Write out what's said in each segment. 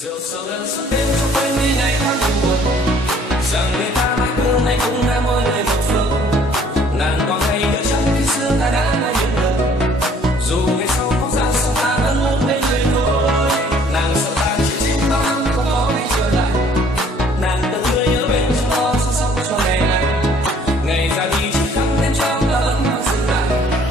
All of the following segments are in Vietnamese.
rượu sầu lần suốt đêm cho quên đi ngày tháng buồn. Rằng người ta mãi thương nay cũng đã mỗi người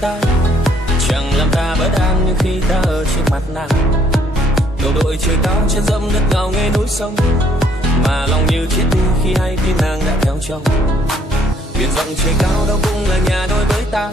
ta. Chẳng làm ta bất an như khi ta ở trước mặt nàng. Đầu đội trời cao trên dẫm đất ngào nghe núi sông. Mà lòng như chết đi khi hay tin nàng đã theo chồng. Biển rộng trời cao đâu cũng là nhà đôi với ta.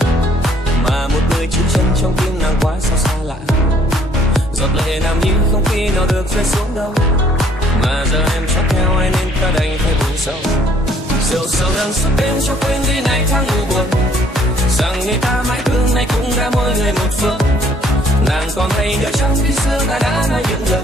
Mà một người chú chân trong tim nàng quá xa xa lạ. Giọt lệ nam như không khi nào được rơi xuống đâu. Mà giờ em chót theo ai nên ta đành phải buồn sâu. Rượu sầu đang suốt đêm cho quên đi này tháng mỗi phương nàng còn hay nhớ trong khi xưa ta đã nói những lời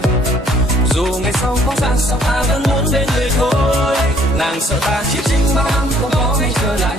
dù ngày sau có ra sao ta vẫn muốn bên người thôi. Nàng sợ ta chỉ chính bao năm không có ngày trở lại.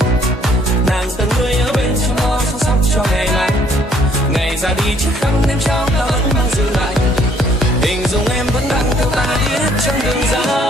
Nàng từng người ở bên trong lo song song cho ngày này ngày ra đi chiếc khăn đêm trao ta vẫn mang giữ lại. Hình dung em vẫn đang theo ta đi hết trong đường dài.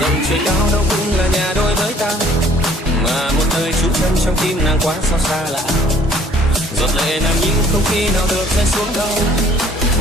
Dòng trời cao đâu cũng là nhà đôi với ta, mà một nơi trú chân trong tim nàng quá sao xa lạ giọt lệ nằm như không khi nào được rơi xuống đâu,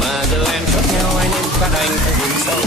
mà giờ em chót theo ai nên phát anh phải buồn sâu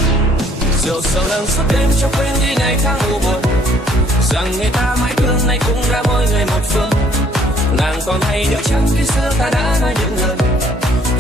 rượu sầu lần suốt đêm cho quên đi ngày tháng u buồn, rằng người ta mãi thương nay cũng đã mỗi người một phương. Nàng còn hay nhớ chăng khi xưa ta đã nói những lời?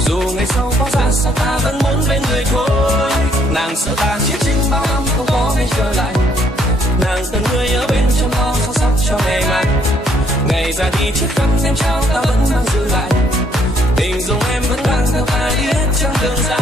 Dù ngày sau có ra sao ta vẫn muốn bên người thôi. Nàng sợ ta chết quay trở lại. Nàng từng người ở bên trong lo sâu sóc cho ngày mai ngày ra đi chiếc khăn em trao ta vẫn mang giữ lại. Tình dùng em vẫn đang theo ta đi hết trong đường dài.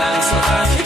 Nàng sợ ta